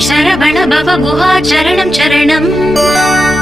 சரவண பவ குஹாச்சரணம் சரணம்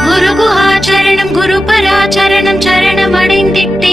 குரு குஹாச்சரணம் குரு பராச்சரணம் சரணம் அடைந்திட்டே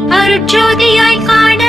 அருட்சோதியாய் காண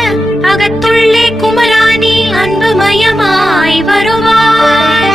அகத்துள்ளே குமராணி அன்புமயமாய் வருவாய்.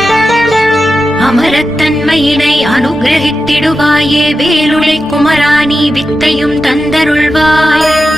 அமரத்தன்மையினை அனுகிரகித்திடுவாயே வேலுடை குமராணி வித்தையும் தந்தருள்வாய்.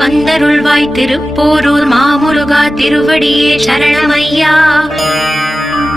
வந்தருள்வாய் திருப்போரூர் மாமுருகா திருவடியே சரணமையா.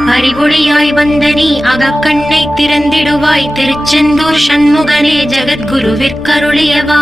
அறிவொளியாய் வந்த நீ அகக்கண்ணை திறந்திடுவாய். திருச்செந்தூர் சண்முகனே ஜகத்குருவிற்கருளியவா.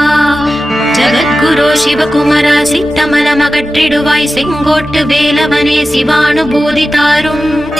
ஜகத்குரு சிவகுமரா சித்தமலம் அகற்றிடுவாய் செங்கோட்டு வேலவனே சிவானுபூதி தாரும்.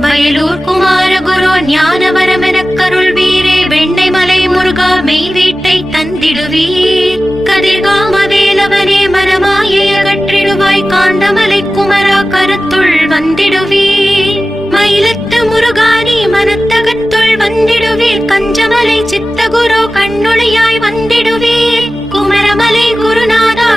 வயலூர் குமார குரு ஞானவரமென கருள் வீரே வெண்ணை மலை முருகா மெய் வீட்டை தந்திடுவீர். கதிர்காம வேலவனே மனமாயை அகற்றிடுவாய். காண்டமலை குமரா கருத்துள் வந்திடுவீர். மயிலத்து முருகானி மனத்தகத்துள் வந்திடுவீர். கஞ்சமலை சித்தகுரு கண்ணுளையாய் வந்திடுவீர். குமரமலை குருநாதா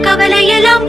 கவலையெல்லாம்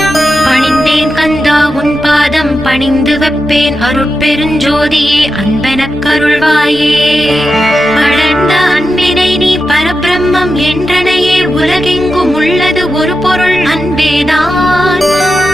பாதம் பணிந்து வைப்பேன். அருட்பெருஞ்சோதியே அன்பெனக் கருள்வாயே. வளர்ந்த அன்பினை நீ பரபிரம்மம் என்றனையே உலகெங்கும் உள்ளது ஒரு பொருள் அன்பேதான்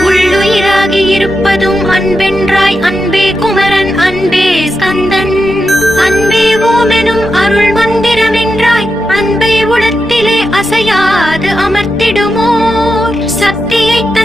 உள்ளுயிராகி இருப்பதும் அன்பென்றாய் அன்பே குமரன் அன்பே ஸ்கந்தன். அன்பே ஓமெனும் அருள் மந்திர அசையாது அமர்த்திடுமோ சக்தியை தந்து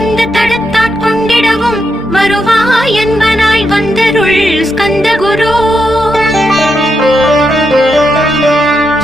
வருவாய் என்பனாய் வந்தருள் ஸ்கந்த குரு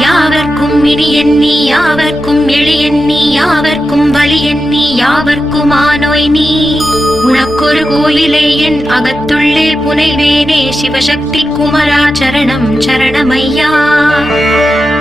யாவர்க்கும் இனி எண்ணி யாவர்க்கும் எளி எண்ணி யாவர்க்கும் வழி எண்ணி யாவர்க்கும் ஆனோய் நீ. உனக்கொரு கோயிலே என் அகத்துள்ளே புனைவேனே சிவசக்தி குமரா சரணம் சரணமையா.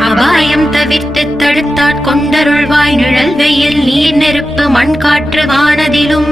அபாயம் தவிர்த்து தடுத்தாட் கொண்டருள்வாய் நிழல் வெயில் நீர் நெருப்பு மண் காற்று வானதிலும்.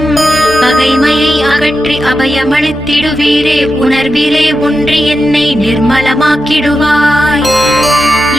பகைமையை அகற்றி அபயமளித்திடுவீரே உணர்விலே ஒன்று என்னை நிர்மலமாக்கிடுவாய்.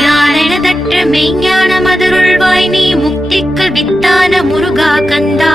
யானெனதற்ற மெய்ஞான மதுருள்வாய் நீ முக்திக்கு வித்தான முருகா கந்தா.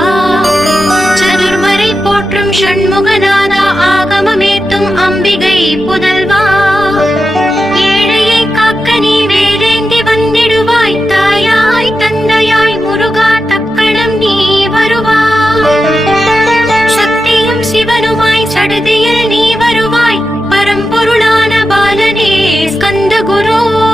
சதுர்மறை போற்றும் ஷண்முகநாதா ஆகமமேத்தும் அம்பிகை புதல்வா.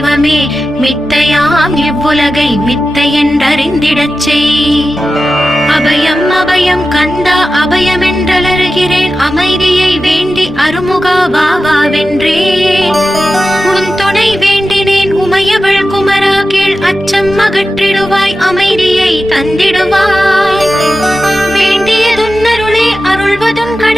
தெய்வமே மித்தையாம் இவ்வுலகை மித்தை என்றறிந்திடச் செய். அபயம் அபயம் கந்தா அபயம் என்றலருகிறேன். அமைதியை வேண்டி அருமுகா வாவா வா உன் துணை வேண்டினேன் உமையவள் குமரா கீழ் அச்சம் அகற்றிடுவாய். அமைதியை தந்திடுவாய். வேண்டியதுன்னருளே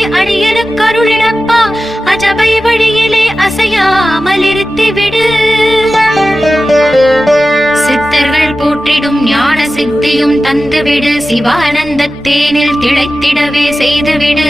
சித்திகளை அடியனுக்கு அருளிடப்பா அஜபை வழியிலே அசையாமல் இருத்திவிடு சித்தர்கள் போற்றிடும் ஞான சித்தியும் தந்துவிடு சிவானந்த தேனில் திளைத்திடவே செய்துவிடு.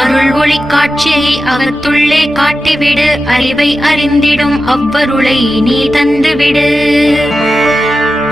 அருள் ஒளி காட்சியை அவத்துள்ளே காட்டிவிடு அறிவை அறிந்திடும் அவ்வருளை நீ தந்துவிடு.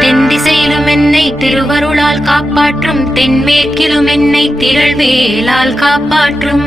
தென் திசையிலும் என்னை திருவருளால் காப்பாற்றும் தென்மேற்கிலும் என்னை திரள்வேலால் காப்பாற்றும்.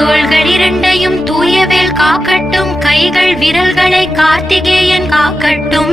தோள்கள் இரண்டையும் தூயவேல் காக்கட்டும். கைகள் விரல்களை கார்த்திகேயன் காக்கட்டும்.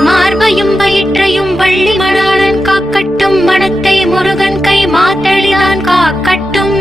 மார்பையும் வயிற்றையும் வள்ளி மணாளன் காக்கட்டும். மனத்தை முருகன் கை மாத்தளிதான் காக்கட்டும்.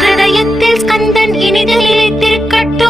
ஹிருதயத்தில் ஸ்கந்தன் இனிதில் இழைத்திருக்கட்டும்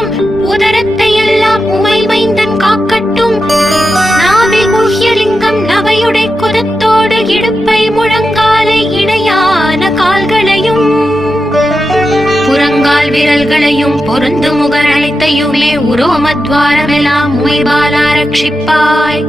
உயிர்களையும் பொருந்து முகர் அளித்தையுள்ளே உரோமத்வாரமெல்லாம் உமைபாலாரட்சிப்பாய்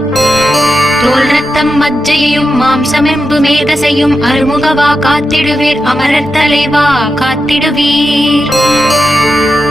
தோல் ரத்தம் மஜ்ஜையையும் மாம்சமெம்பு மேதசையும் அருமுகவா காத்திடுவீர் அமரர் தலைவா காத்திடுவீர்.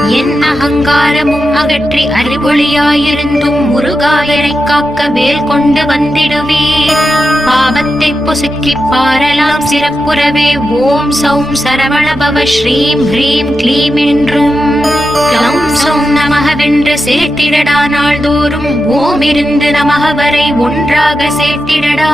என் அகங்காரமும் அகற்றி அறிவொளியாயிருந்தும் முருகாயரை காக்க வேல் கொண்டு வந்திடுவீர் பாவத்தை பொசுக்கி பாரலாம் சிறப்புறவே. ஓம் சௌம் சரவணபவ ஸ்ரீம் ஹ்ரீம் க்ளீம் என்றும். க்ளௌம் சௌம் நமகவென்று சேர்த்திடடா நாள்தோறும். ஓம் இருந்து நமக வரை ஒன்றாக சேர்த்திடடா.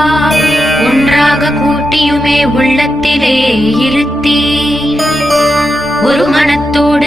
ஒன்றாக கூட்டியுமே உள்ளத்திலே இருத்தி. ஒரு மன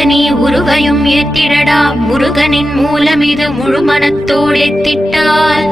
நீ உருவையும் ஏத்திடடா முருகனின் மூலம் இது முழு மனத்தோடு ஏத்திட்டால்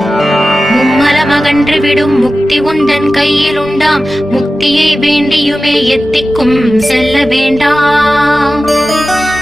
மும்மலம் விடும் முக்தி உந்தன் கையில் உண்டாம். முக்தியை வேண்டியுமே எத்திக்கும் செல்ல வேண்டாம்.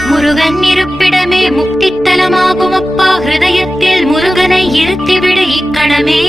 முருகன் இருப்பிடமே முக்தித்தலமாகும் அப்பா. ஹிருதயத்தில் முருகனை இருத்திவிடு இக்கணமே.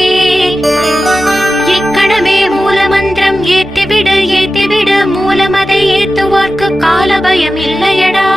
இக்கணமே மூலமந்திரம் ஏத்திவிடு ஏத்திவிடு மூலமதை ஏத்துவார்க்கு கால பயம் இல்லையடா.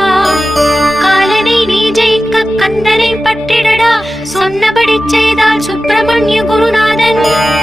கந்தனை சொன்னபடி செய்தால் சுப்பிரமணிய குருநாதன்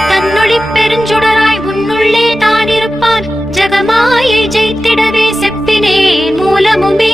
தன்னொளி பெருஞ்சுடராய் உன்னுள்ளே தான் இருப்பான் ஜெகமாயை ஜெயித்திடவே செப்பினே மூலமுமே.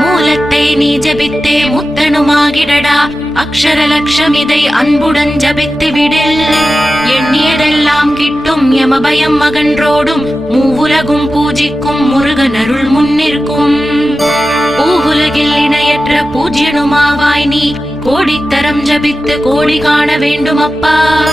மூலத்தை நீ ஜபித்தே முத்தனுமாகிடடா. அக்ஷர லட்சம் இதை அன்புடன் ஜபித்து விடில். எண்ணியதெல்லாம் கிட்டும் யமபயம் மகன்றோடும். மூவுலகும் பூஜிக்கும் முருகன் அருள் முன்னிற்கும் பூவுலகில் இணையற்ற பூஜ்யனுமாவாய் நீ. கோடித்தரம் ஜபித்து கோடி காண வேண்டும் அப்பா.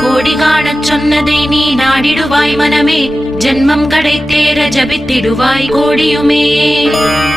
கோடி காணச் சொன்னதை நீ நாடிடுவாய் மனமே. ஜென்மம் கடை தேர ஜபித்திடுவாய் கோடியுமே.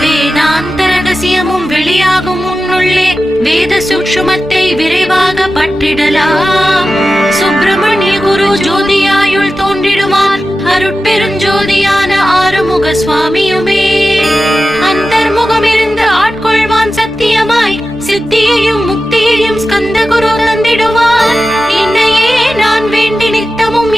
வேதாந்த ரகசியமும் வெளியாகும் உன்னுள்ளே. வேத சுக்ஷுமத்தை விரைவாக பற்றிடலாம். சுப்பிரமணிய குரு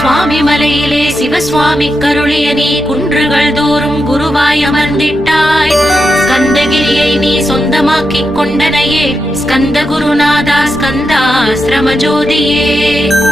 சுவாமி மலையிலே சிவசுவாமி கருளிய நீ குன்றுகள் தோறும் குருவாய் அமர்ந்திட்டாய். ஸ்கந்தகிரியை நீ சொந்தமாக்கிக் கொண்டனையே ஸ்கந்த குருநாதா ஸ்கந்தாசிரம ஜோதியே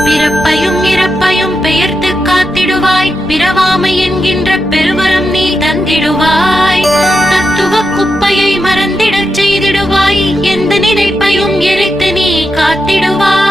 பிறப்பையும் இறப்பையும் பெயர்த்து காத்திடுவாய் பிறவாமை என்கின்ற பெருவரம் நீ தந்திடுவாய். தத்துவ குப்பையை மறந்திடச் செய்திடுவாய் எந்த நினைப்பையும் எரித்து நீ காத்திடுவாய்.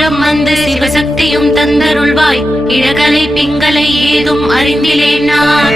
சீக்கிரம் வந்து சிவசக்தியும் தந்தருள்வாய். இழகலை பிங்களை ஏதும் அறிந்திலேன் நான்.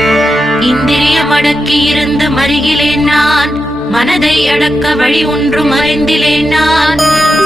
இந்திரியம் அடக்கி இருந்து மருகிலேன் நான். மனதை அடக்க வழி ஒன்றும் அறிந்திலேன் நான்.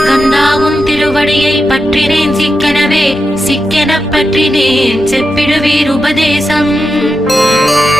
கந்தாவும் திருவடியை பற்றினேன் சிக்கனவே சிக்கெனப் பற்றினேன் செப்பிடுவீர் உபதேசம்.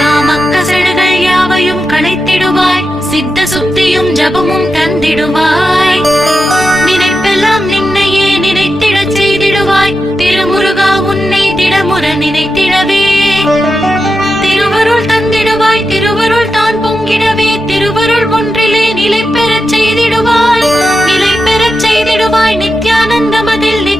காமக்கசடுகள் யாவையும் களைத்திடுவாய் சித்த சுத்தியும் ஜபமும் தந்திடுவாய்.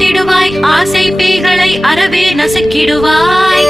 விரட்டிடுவாய் ஆசை பேய்களை அறவே நசுக்கிடுவாய்.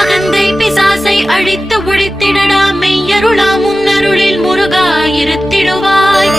அகந்தை பிசாசை அழித்து ஒழித்திடடா. மெய்யருளா முன்னருளில் முருகா இருத்திடுவாய்.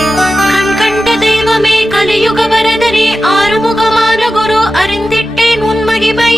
கண் கண்ட தெய்வமே கலியுக வரதனே ஆறுமுகமான குரு அறிந்திட்டேன் உன் மகிமை.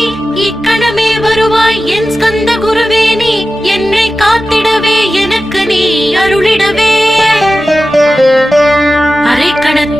இக்கணமே வருவாய் என் ஸ்கந்த குருவே நீ. என்னை காத்திடவே எனக்கு நீ அருளிடவே.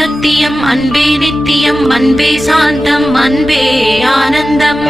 சத்தியம் அன்பே நித்தியம் அன்பே சாந்தம் அன்பே ஆனந்தம்.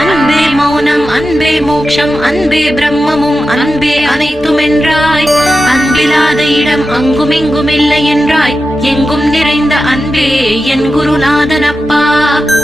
அன்பே மௌனம் அன்பே மோக்ஷம் அன்பே பிரம்மமும் அன்பே அனைத்தும் என்றாய் அன்பில்லாத இடம் அங்கும் இங்கும் இல்லை என்றாய். எங்கும் நிறைந்த அன்பே என் குருநாதனப்பா.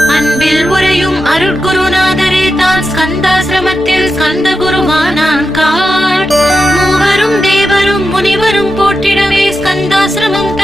அன்பில் உரையும் அருட்குருநாதரே தான். ஸ்கந்தாசிரமத்தில் ஸ்கந்த குருவானான் காட். மூவரும் தேவரும் முனிவரும் போற்றிடவே ஸ்கந்தாசிரமம்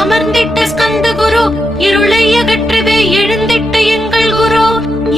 அமர்ந்திட்ட ஸ்கந்த குரு இருளை அகற்றவே எழுந்திட்ட எங்கள் குரு.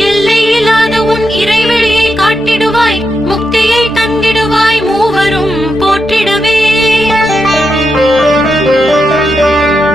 எல்லையில்லாத உன் இறைவெளியை காட்டிடுவாய் முக்தியை தந்திடுவாய் மூவரும் போற்றிடவே.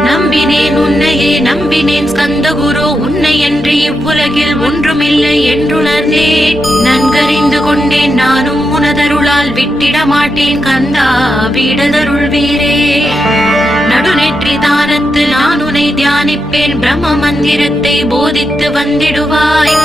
நம்பினேன் உன்னையே நம்பினேன் ஸ்கந்த குரு உன்னை என்று இவ்வுலகில் ஒன்றுமில்லை என்றுணர்ந்தேன். நன்கறிந்து கொண்டேன் நானும் உனதருளால் விட்டிட மாட்டேன் கந்தா வீடதருள் மந்திரத்தை போதித்து வந்திடுவாய்.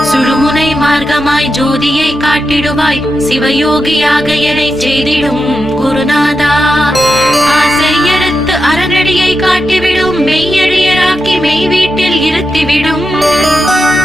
சுடுமுனை மார்க்கமாய் ஜோதியை காட்டிடுவாய். சிவயோகியாக என்னை செய்திடும் குருநாதா. ஆசை எடுத்து அறநடியை காட்டிவிடும். மெய்யழியராக்கி மெய் வீட்டில் இருத்திவிடும்.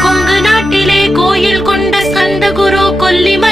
கொங்கு நாட்டிலே கோயில் கொண்ட ஸ்கந்த குரு கொல்லிமலை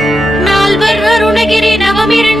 அருணகிரி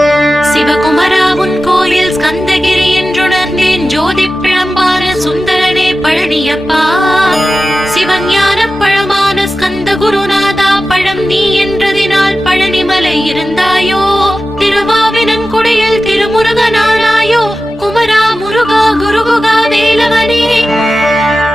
இருந்தாயோ? இருந்தாயோ திருவாவினன்குடியில் திருமுருகனானாயோ? குமரா முருகா குருகுகா வேலவனே.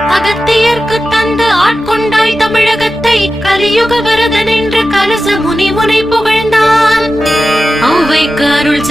அகத்தியர்க்கு தந்து ஆட்கொண்டாய் தமிழகத்தை கலியுக வரதன் என்று கலச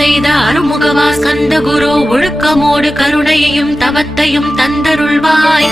செய்த அருமுகவா ஸ்கந்த குரு ஒழுக்கமோடு கருணையையும் தவத்தையும் தந்தருள்வாய்.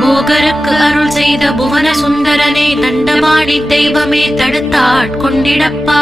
போகருக்கு அருள் செய்த புவன சுந்தரனே தண்டபாணி தெய்வமே தடுத்து ஆட்கொண்டிடப்பா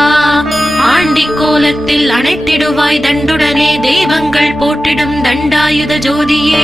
ஆண்டிக்கோ கோலத்தில் அணைத்திடுவாய் தண்டுடனே தெய்வங்கள் போற்றிடும் தண்டாயுத ஜோதியே.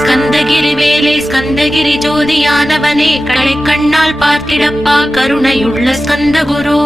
ஸ்கந்தகிரி வேலே ஸ்கந்தகிரி ஜோதியானவனே கடை கண்ணால் பார்த்திடப்பா கருணையுள்ள ஸ்கந்தகுரு.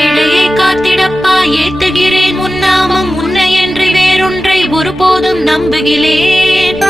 ஏழையை காத்திடப்பா ஏத்துகிறேன் உன்னாமம் உன்னை என்று வேறொன்றை ஒருபோதும் நம்புகிறேன்.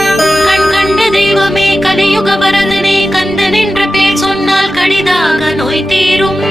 கண் கண்ட தெய்வமே கலியுக வரதனே கந்தன் என்ற பேர் சொன்னால் கடிதாக நோய் தீரும்.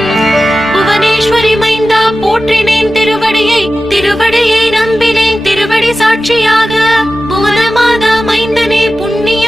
புவனேஸ்வரி மைந்தா போற்றினேன் திருவடியை திருவடியை நம்பினேன் திருவடி சாட்சியாக. புவன மாதா மைந்தனே புண்ணிய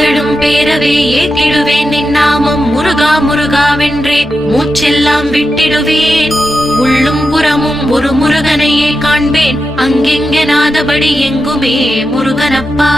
நாத்தடும் பேரவே ஏத்திடுவேன் நின் நாமம். முருகா முருகாவென்றே மூச்செல்லாம் விட்டிடுவேன். உள்ளும் புறமும் ஒரு முருகனையே காண்பேன். அங்கெங்கெனாதபடி எங்குமே முருகனப்பா.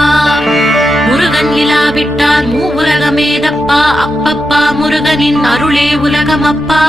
முருகன் மூ மூவுலகமேதப்பா. அப்பப்பா முருகனின் அருளே உலகமப்பா.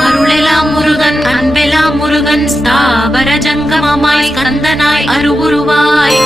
அருளெலாம் முருகன் அன்பெலாம் முருகன். ஸ்தாவர ஜங்கமமாய் கந்தனாய் அருவுருவாய்.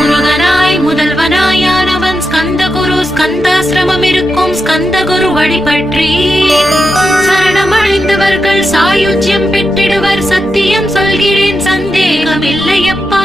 முருகனாய் முதல்வன ஸ்கந்தாசிரமம் இருக்கும் ஸ்கந்த குரு வழிபற்றி சரணமடைந்தவர்கள் சாயுஜ்யம் பெற்றிடுவர் சத்தியம் சொல்கிறேன் சந்தேகம் இல்லையப்பா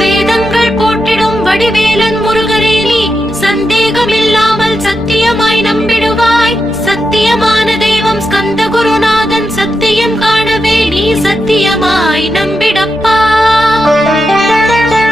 வேதங்கள் போட்டிடும் வடிவேலன் முருகரேலி நீ சந்தேகம் இல்லாமல் சத்தியமாய் நம்பிடுவாய். சத்தியமான தெய்வம் ஸ்கந்த குருநாதன் சத்தியம் காணவே நீ சத்தியமாய் நம்பிடப்பா.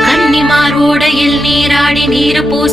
கன்னிமார் ஓடையில் நீராடி நீர்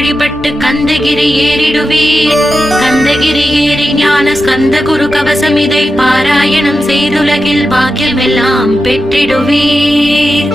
வழிபட்டு கந்தகிரி ஏறிடுவீர். கந்தகிரி ஏறி ஞான ஸ்கந்த குரு கவசம் இதை பாராயணம் செய்துலகில் பாக்கியம் எல்லாம் பெற்றிடுவீர்.